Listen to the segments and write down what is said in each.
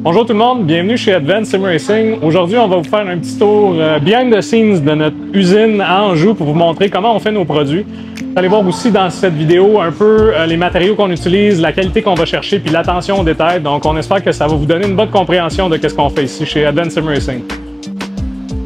Bonjour tout le monde, bienvenue chez Advanced Sim Racing. Aujourd'hui, on va vous faire un petit tour euh, behind the scenes de notre usine à Anjou pour vous montrer comment on fait nos produits. Vous allez voir aussi dans cette vidéo un peu euh, les matériaux qu'on utilise, la qualité qu'on va chercher, puis l'attention aux détails. Donc, on espère que ça va vous donner une bonne compréhension de ce qu'on fait ici chez Advanced Sim Racing.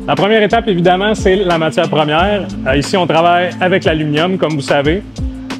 La première étape, évidemment, c'est la matière première. Euh, ici, on travaille avec l'aluminium, comme vous savez.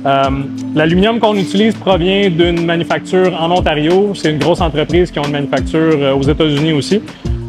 Euh, L'aluminium qu'on utilise provient d'une manufacture en Ontario. C'est une grosse entreprise qui a une manufacture euh, aux États-Unis aussi.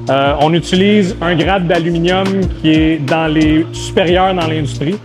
Euh, on utilise un grade d'aluminium qui est dans les supérieurs dans l'industrie.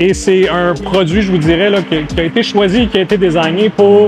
Et c'est un produit, je vous dirais, qui, a été choisi qui a été designé pour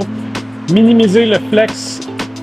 minimiser le flex,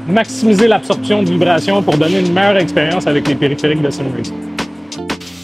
maximiser l'absorption de vibrations pour donner une meilleure expérience avec les périphériques de SimRacing.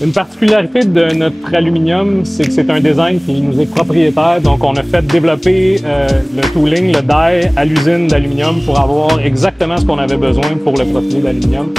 Une particularité de notre aluminium, c'est que c'est un design qui nous est propriétaire. Donc, on a fait développer euh, le tooling, le die à l'usine d'aluminium pour avoir exactement ce qu'on avait besoin pour le profil d'aluminium.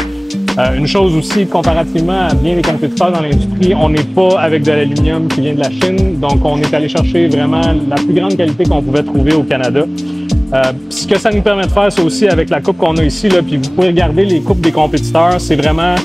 Euh, une chose aussi, comparativement à bien des compétiteurs dans l'industrie, on n'est pas avec de l'aluminium qui vient de la Chine. Donc, on est allé chercher vraiment la plus grande qualité qu'on pouvait trouver au Canada. Euh, ce que ça nous permet de faire, c'est aussi avec la coupe qu'on a ici, là, puis vous pouvez regarder les coupes des compétiteurs, c'est vraiment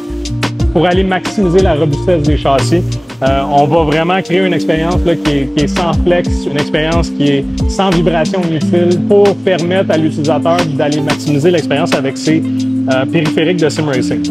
pour aller maximiser la robustesse des châssis. Euh, on va vraiment créer une expérience là, qui, est, sans flex, une expérience qui est sans vibration inutile pour permettre à l'utilisateur d'aller maximiser l'expérience avec ses euh, périphériques de sim racing.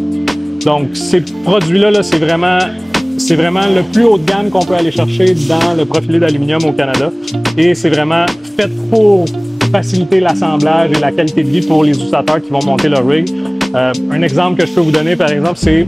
Donc, ces produits-là, -là, c'est vraiment c'est vraiment le plus haut de gamme qu'on peut aller chercher dans le profilé d'aluminium au Canada. Et c'est vraiment fait pour faciliter l'assemblage et la qualité de vie pour les utilisateurs qui vont monter leur rig. Euh, un exemple que je peux vous donner, par exemple, c'est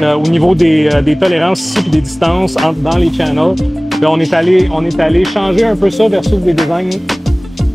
euh, au niveau des, euh, tolérances ici et des distances dans les channels. On, est allé, on est allé changer un peu ça versus des designs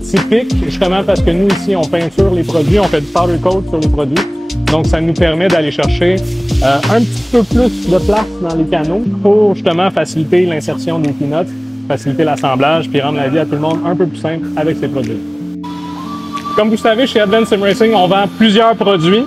typiques, justement parce que nous, ici, on peinture les produits, on fait du powder coat sur les produits. Donc, ça nous permet d'aller chercher euh, un petit peu plus de place dans les canaux pour justement faciliter l'insertion des peanuts, faciliter l'assemblage, puis rendre la vie à tout le monde un peu plus simple avec ces produits. Comme vous savez, chez Advanced Sim Racing, on vend plusieurs produits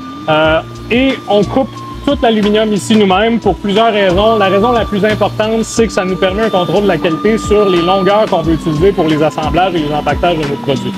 et on coupe tout l'aluminium ici nous-mêmes pour plusieurs raisons. La raison la plus importante, c'est que ça nous permet un contrôle de la qualité sur les longueurs qu'on veut utiliser pour les assemblages et les empactages de nos produits.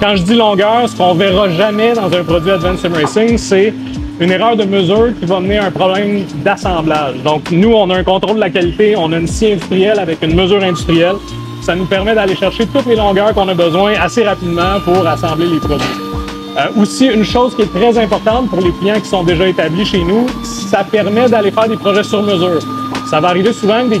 Quand je dis longueur, ce qu'on verra jamais dans un produit Advanced Racing, c'est une erreur de mesure qui va mener à un problème d'assemblage. Donc, nous, on a un contrôle de la qualité, on a une scie industrielle avec une mesure industrielle. Ça nous permet d'aller chercher toutes les longueurs qu'on a besoin assez rapidement pour assembler les produits. Euh, aussi, une chose qui est très importante pour les clients qui sont déjà établis chez nous, ça permet d'aller faire des projets sur mesure. Ça va arriver souvent que des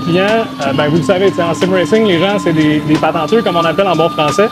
clients, euh, ben vous le savez, en sim racing, les gens, c'est des, des patenteux, comme on appelle en bon français.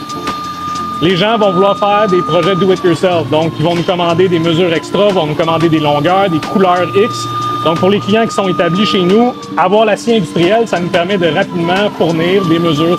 Les gens vont vouloir faire des projets do-it-yourself. Donc, ils vont nous commander des mesures extra, vont nous commander des longueurs, des couleurs X. Donc, pour les clients qui sont établis chez nous, avoir la scie industrielle, ça nous permet de rapidement fournir des mesures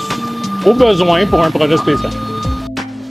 au besoin pour un projet spécial.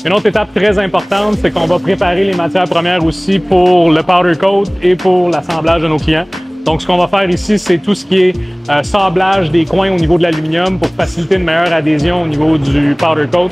Une autre étape très importante, c'est qu'on va préparer les matières premières aussi pour le powder coat et pour l'assemblage de nos clients. Donc, ce qu'on va faire ici, c'est tout ce qui est euh, sablage des coins au niveau de l'aluminium pour faciliter une meilleure adhésion au niveau du powder coat.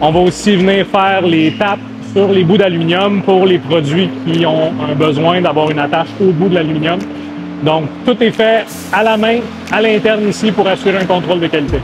On va aussi venir faire les tapes sur les bouts d'aluminium pour les produits qui ont un besoin d'avoir une attache au bout de l'aluminium. Donc, tout est fait à la main, à l'interne ici pour assurer un contrôle de qualité.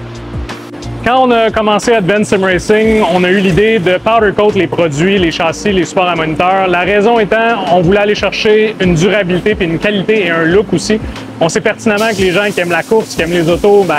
Quand on a commencé Advanced Sim Racing, on a eu l'idée de powder coat les produits, les châssis, les supports à moniteur. La raison étant, on voulait aller chercher une durabilité puis une qualité et un look aussi. On sait pertinemment que les gens qui aiment la course, qui aiment les autos, ben,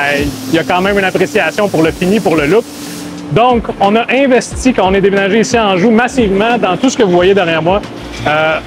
il y a quand même une appréciation pour le fini, pour le look. Donc, on a investi, quand on est déménagé ici en Anjou, massivement dans tout ce que vous voyez derrière moi. Euh,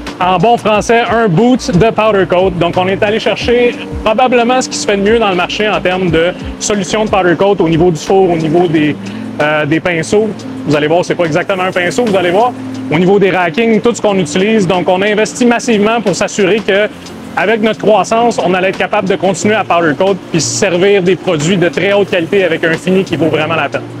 en bon français, un boot de powder coat. Donc, on est allé chercher probablement ce qui se fait de mieux dans le marché en termes de solutions de powder coat au niveau du four, au niveau des, euh, pinceaux. Vous allez voir, c'est pas exactement un pinceau, vous allez voir. Au niveau des rackings, tout ce qu'on utilise. Donc, on a investi massivement pour s'assurer que avec notre croissance, on allait être capable de continuer à powder coat puis servir des produits de très haute qualité avec un fini qui vaut vraiment la peine.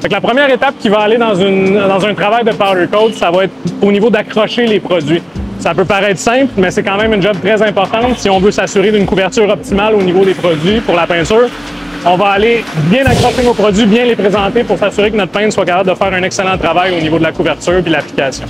Fait que la première étape qui va aller dans, un travail de powder coat, ça va être au niveau d'accrocher les produits. Ça peut paraître simple, mais c'est quand même une job très importante si on veut s'assurer d'une couverture optimale au niveau des produits pour la peinture. On va aller bien accrocher nos produits, bien les présenter pour s'assurer que notre peintre soit capable de faire un excellent travail au niveau de la couverture et l'application.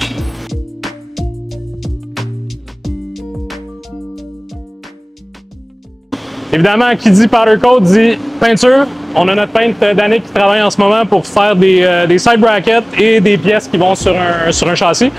Évidemment, qui dit powder coat dit peinture. On a notre peintre d'année qui travaille en ce moment pour faire des, euh, des side brackets et des pièces qui vont sur un, sur un châssis.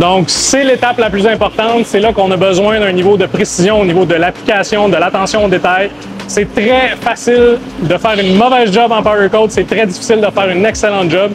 Donc, c'est l'étape la plus importante. C'est là qu'on a besoin d'un niveau de précision au niveau de l'application, de l'attention aux détails. C'est très facile de faire une mauvaise job en Powder Coat. C'est très difficile de faire une excellente job.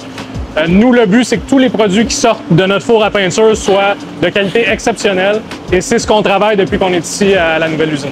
Euh, nous, le but, c'est que tous les produits qui sortent de notre four à peinture soient de qualité exceptionnelle. Et c'est ce qu'on travaille depuis qu'on est ici à la nouvelle usine.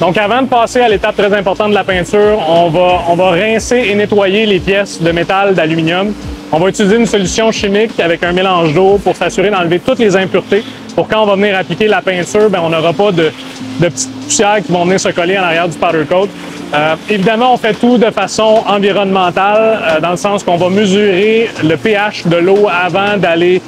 Donc, avant de passer à l'étape très importante de la peinture, on va, on va rincer et nettoyer les pièces de métal, d'aluminium. On va utiliser une solution chimique avec un mélange d'eau pour s'assurer d'enlever toutes les impuretés. Pour quand on va venir appliquer la peinture, ben, on n'aura pas de, de petites poussières qui vont venir se coller en arrière du powder coat. Euh, évidemment, on fait tout de façon environnementale, euh, dans le sens qu'on va mesurer le pH de l'eau avant d'aller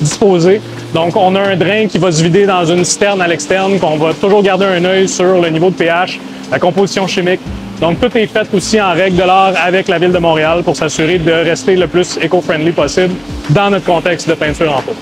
disposer. Donc, on a un drain qui va se vider dans une citerne à l'externe, qu'on va toujours garder un œil sur le niveau de pH, la composition chimique. Donc, tout est fait aussi en règle de l'art avec la Ville de Montréal pour s'assurer de rester le plus éco-friendly possible dans notre contexte de peinture en poudre.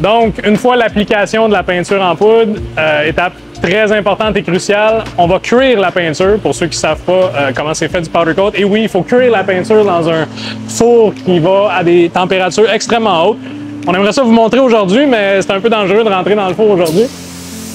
Donc, une fois l'application de la peinture en poudre, euh, étape très importante et cruciale, on va cuire la peinture, pour ceux qui ne savent pas euh, comment c'est fait du powder coat. Et oui, il faut cuire la peinture dans un four qui va à des températures extrêmement hautes. On aimerait ça vous montrer aujourd'hui, mais c'est un peu dangereux de rentrer dans le four aujourd'hui.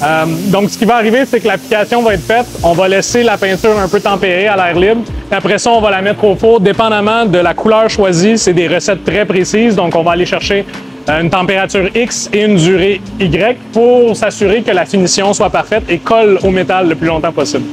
Euh, donc, ce qui va arriver, c'est que l'application va être faite. On va laisser la peinture un peu tempérée à l'air libre. Après ça, on va la mettre au four, dépendamment de la couleur choisie. C'est des recettes très précises, donc on va aller chercher euh, une température X et une durée Y pour s'assurer que la finition soit parfaite et colle au métal le plus longtemps possible.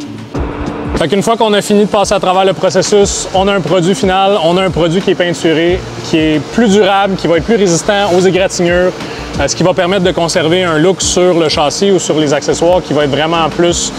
Fait qu'une fois qu'on a fini de passer à travers le processus, on a un produit final, on a un produit qui est peinturé, qui est plus durable, qui va être plus résistant aux égratignures, euh, ce qui va permettre de conserver un look sur le châssis ou sur les accessoires qui va être vraiment plus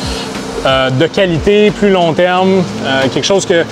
euh, de qualité, plus long terme, quelque chose que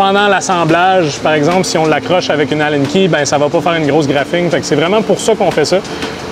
pendant l'assemblage, par exemple, si on l'accroche avec une Allen key, ben ça va pas faire une grosse graphing. c'est vraiment pour ça qu'on fait ça.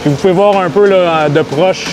vous pouvez voir un peu de proche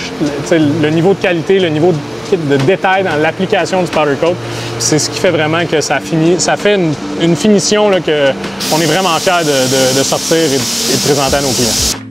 le niveau de qualité, le niveau de, détail dans l'application du powder coat. C'est ce qui fait vraiment que ça finit, ça fait une, finition là, que on est vraiment fiers de, sortir et de présenter à nos clients.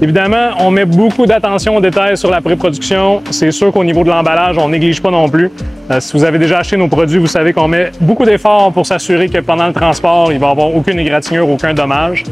Évidemment, on met beaucoup d'attention aux détails sur la pré-production. C'est sûr qu'au niveau de l'emballage, on néglige pas non plus. Euh, si vous avez déjà acheté nos produits, vous savez qu'on met beaucoup d'efforts pour s'assurer que pendant le transport, il va n'y avoir aucune égratignure, aucun dommage.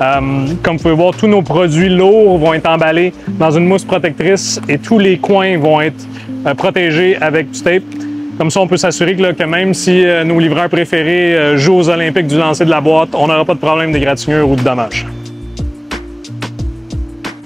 Euh, comme vous pouvez voir, tous nos produits lourds vont être emballés dans une mousse protectrice et tous les coins vont être euh, protégés avec du tape. Comme ça, on peut s'assurer que, même si nos livreurs préférés jouent aux Olympiques du lancer de la boîte, on n'aura pas de problème d'égratignure ou de dommage.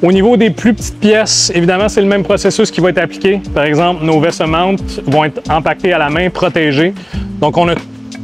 Au niveau des plus petites pièces, évidemment, c'est le même processus qui va être appliqué. Par exemple, nos vessel mounts vont être empaquetés à la main, protégés. Donc, on a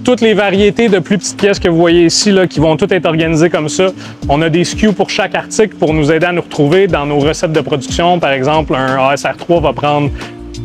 toutes les variétés de plus petites pièces que vous voyez ici, qui vont toutes être organisées comme ça. On a des SKU pour chaque article pour nous aider à nous retrouver dans nos recettes de production. Par exemple, un ASR3 va prendre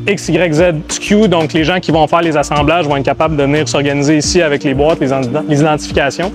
XYZ SKU, donc les gens qui vont faire les assemblages vont être capables de venir s'organiser ici avec les boîtes, les identifications.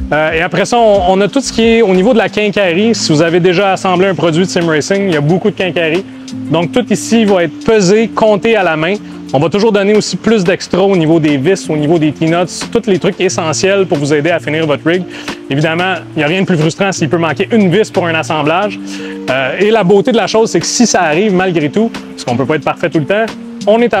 Euh, et après ça, on, a tout ce qui est au niveau de la quincaillerie. Si vous avez déjà assemblé un produit de sim racing, il y a beaucoup de quincaillerie. Donc tout ici va être pesé, compté à la main. On va toujours donner aussi plus d'extra au niveau des vis, au niveau des T-nuts, tous les trucs essentiels pour vous aider à finir votre rig. Évidemment, il n'y a rien de plus frustrant s'il peut manquer une vis pour un assemblage. Euh, et la beauté de la chose, c'est que si ça arrive malgré tout, parce qu'on ne peut pas être parfait tout le temps, on est à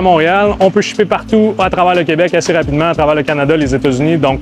Montréal, on peut shipper partout à travers le Québec assez rapidement, à travers le Canada, les États-Unis. Donc,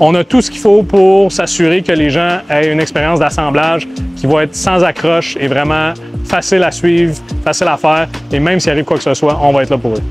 on a tout ce qu'il faut pour s'assurer que les gens aient une expérience d'assemblage qui va être sans accroche et vraiment facile à suivre, facile à faire. Et même s'il arrive quoi que ce soit, on va être là pour eux.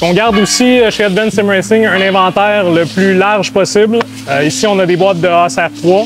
on garde aussi euh, chez Advanced Sim Racing un inventaire le plus large possible. Euh, ici, on a des boîtes de ASR 3.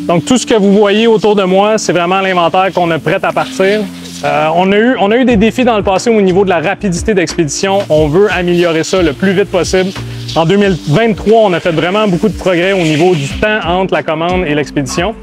Donc, tout ce que vous voyez autour de moi, c'est vraiment l'inventaire qu'on a prêt à partir. Euh, on a eu des défis dans le passé au niveau de la rapidité d'expédition. On veut améliorer ça le plus vite possible. En 2023, on a fait vraiment beaucoup de progrès au niveau du temps entre la commande et l'expédition.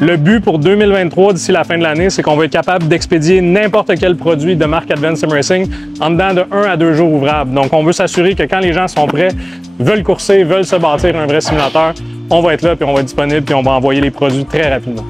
Le but pour 2023, d'ici la fin de l'année, c'est qu'on va être capable d'expédier n'importe quel produit de marque Advanced Racing en dedans de 1 à 2 jours ouvrables. Donc, on veut s'assurer que quand les gens sont prêts, veulent courser, veulent se bâtir un vrai simulateur, on va être là, puis on va être disponible, puis on va envoyer les produits très rapidement.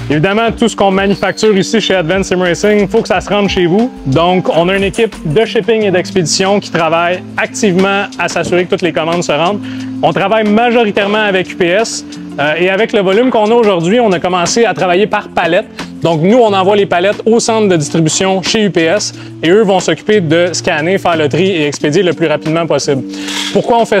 Évidemment, tout ce qu'on manufacture ici chez Advanced Sim Racing, il faut que ça se rende chez vous. Donc, on a une équipe de shipping et d'expédition qui travaille activement à s'assurer que toutes les commandes se rendent. On travaille majoritairement avec UPS euh, et avec le volume qu'on a aujourd'hui, on a commencé à travailler par palette. Donc, nous, on envoie les palettes au centre de distribution chez UPS et eux vont s'occuper de scanner, faire le tri et expédier le plus rapidement possible. Pourquoi on fait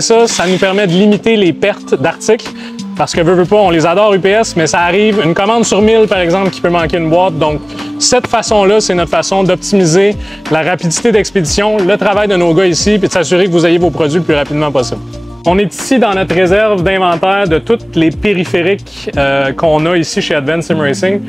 ça? Ça nous permet de limiter les pertes d'articles Parce que veut, veut pas, on les adore UPS, mais ça arrive, une commande sur 1000 par exemple, qui peut manquer une boîte. Donc, cette façon-là, c'est notre façon d'optimiser la rapidité d'expédition, le travail de nos gars ici, puis de s'assurer que vous ayez vos produits le plus rapidement possible. On est ici dans notre réserve d'inventaire de tous les périphériques euh, qu'on a ici chez Advanced Sim Racing.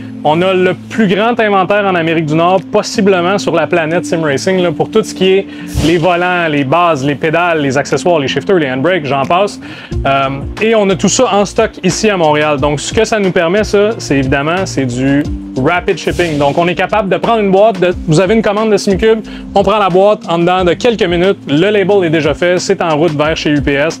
On a le plus grand inventaire en Amérique du Nord, possiblement sur la planète Sim Racing, là, pour tout ce qui est les volants, les bases, les pédales, les accessoires, les shifters, les handbrakes, j'en passe. Euh, et on a tout ça en stock ici à Montréal. Donc, ce que ça nous permet, ça, c'est évidemment, c'est du rapid shipping. Donc, on est capable de prendre une boîte, vous avez une commande de SimCube, on prend la boîte en dedans de quelques minutes, le label est déjà fait, c'est en route vers chez UPS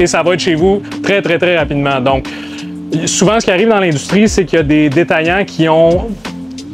et ça va être chez vous très, très, très rapidement. Donc, souvent, ce qui arrive dans l'industrie, c'est qu'il y a des détaillants qui ont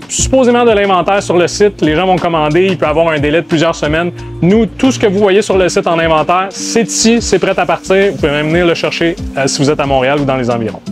supposément de l'inventaire sur le site. Les gens vont commander, il peut avoir un délai de plusieurs semaines. Nous, tout ce que vous voyez sur le site en inventaire, c'est ici, c'est prêt à partir. Vous pouvez même venir le chercher euh, si vous êtes à Montréal ou dans les environs.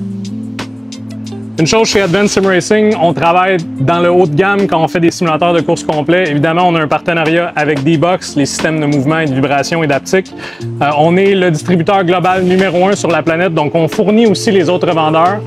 Une chose chez Advanced Sim Racing, on travaille dans le haut de gamme quand on fait des simulateurs de course complets. Évidemment, on a un partenariat avec D-Box, les systèmes de mouvement et de vibration et d'aptique. Euh, on est le distributeur global numéro un sur la planète, donc on fournit aussi les autres vendeurs.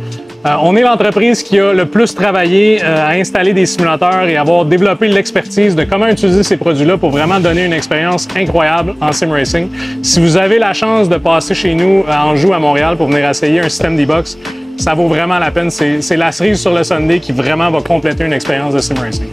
Euh, on est l'entreprise qui a le plus travaillé euh, à installer des simulateurs et avoir développé l'expertise de comment utiliser ces produits-là pour vraiment donner une expérience incroyable en sim racing. Si vous avez la chance de passer chez nous à Anjou à Montréal pour venir essayer un système D-Box, ça vaut vraiment la peine. C'est la cerise sur le Sunday qui vraiment va compléter une expérience de sim racing.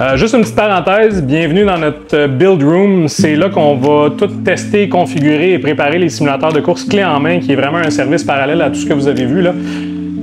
Euh, juste une petite parenthèse, bienvenue dans notre euh, build room. C'est là qu'on va tout tester, configurer et préparer les simulateurs de course clé en main, qui est vraiment un service parallèle à tout ce que vous avez vu là.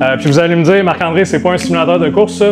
Euh, puis vous allez me dire, Marc-André, c'est pas un simulateur de course,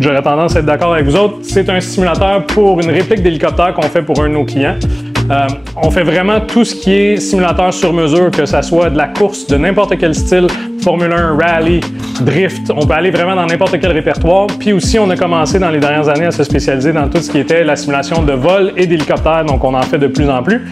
J'aurais tendance à être d'accord avec vous autres. C'est un simulateur pour une réplique d'hélicoptère qu'on fait pour un de nos clients. Euh, on fait vraiment tout ce qui est simulateur sur mesure, que ce soit de la course de n'importe quel style, Formule 1, rally, drift. On peut aller vraiment dans n'importe quel répertoire. Puis aussi, on a commencé dans les dernières années à se spécialiser dans tout ce qui était la simulation de vol et d'hélicoptère, donc on en fait de plus en plus.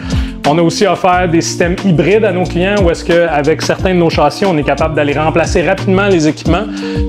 On a aussi offert des systèmes hybrides à nos clients où est-ce qu'avec certains de nos châssis, on est capable d'aller remplacer rapidement les équipements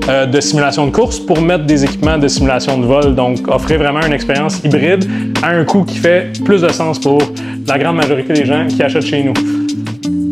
euh, de simulation de course pour mettre des équipements de simulation de vol. Donc, offrir vraiment une expérience hybride à un coût qui fait plus de sens pour la grande majorité des gens qui achètent chez nous.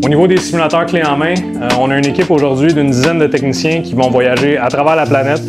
Au niveau des simulateurs clés en main, euh, on a une équipe aujourd'hui d'une dizaine de techniciens qui vont voyager à travers la planète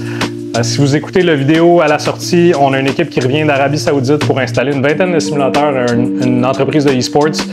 euh, si vous écoutez la vidéo à la sortie, on a une équipe qui revient d'Arabie Saoudite pour installer une vingtaine de simulateurs, une, une entreprise de e-sports.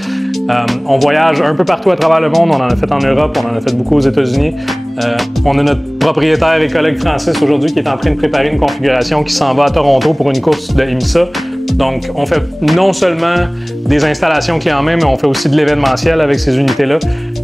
Euh, on voyage un peu partout à travers le monde. On en a fait en Europe, on en a fait beaucoup aux États-Unis. Euh, on a notre propriétaire et collègue Francis aujourd'hui qui est en train de préparer une configuration qui s'en va à Toronto pour une course de IMSA. Donc, on fait non seulement des installations clés en main, mais on fait aussi de l'événementiel avec ces unités-là.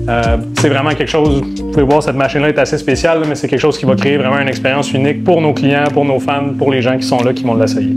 Euh, c'est vraiment quelque chose, vous pouvez voir, cette machine-là est assez spéciale, mais c'est quelque chose qui va créer vraiment une expérience unique pour nos clients, pour nos fans, pour les gens qui sont là, qui vont l'essayer.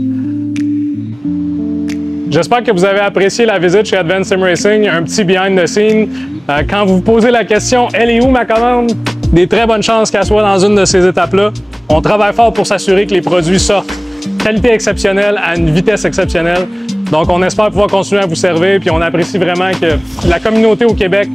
J'espère que vous avez apprécié la visite chez Advanced Sim Racing, un petit behind the scene. Euh, quand vous vous posez la question, elle est où ma commande? Des très bonnes chances qu'elle soit dans une de ces étapes-là. On travaille fort pour s'assurer que les produits sortent qualité exceptionnelle à une vitesse exceptionnelle. Donc, on espère pouvoir continuer à vous servir, puis on apprécie vraiment que la communauté au Québec,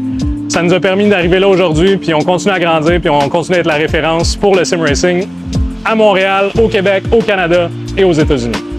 ça nous a permis d'arriver là aujourd'hui, puis on continue à grandir, puis on continue à être la référence pour le sim racing à Montréal, au Québec, au Canada et aux États-Unis.